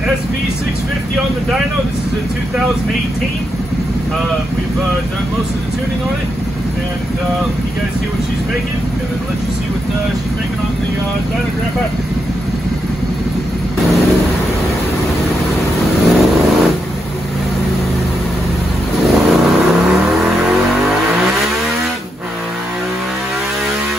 SV650 on the dyno. This is a 2018. Uh, we've uh, done most of the tuning on it,